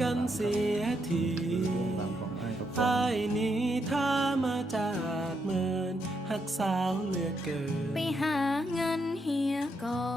กันเสียทีไอ้นี้ถ้ามาจากเมินหักสาวเหลือเกิน ไปหาเงินเฮียก่อ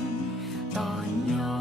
น ตอนย้อ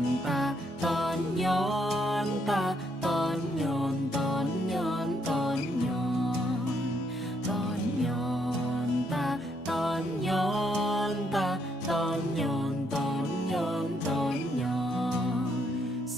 นตา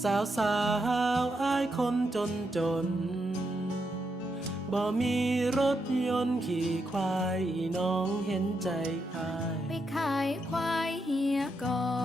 สาวสาวอายคนจนจน บ่มีรถยนต์ขี่ควายน้องเห็นใจอาย ไปขายควายเฮียก่อน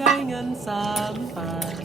ได้เงินสามพัน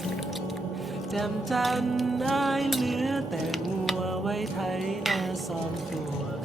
แจมจันไอเหลือแต่งัวไว้ไทยนาสองตัว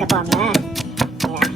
กระป๋อมนะนี่นะ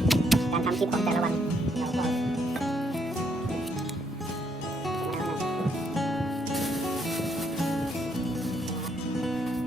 การทำคลิปของแต่ละวันเราก็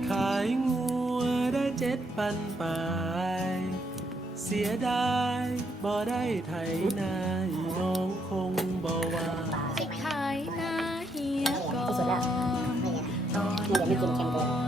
ขายงัวได้เจ็ดปันปลายเสียดายบ่ได้ไถนาอีน้องคงบ่ว่าไปขายหน้าเฮียก่อนที่สุดแล้วตนี่ไงอนนี่เดี๋ยวไม่กินเค็มเกิน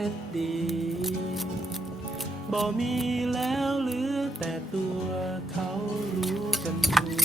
ร็จดีบ่มีแล้วเหลือแต่ตัวเขารู้กันทั่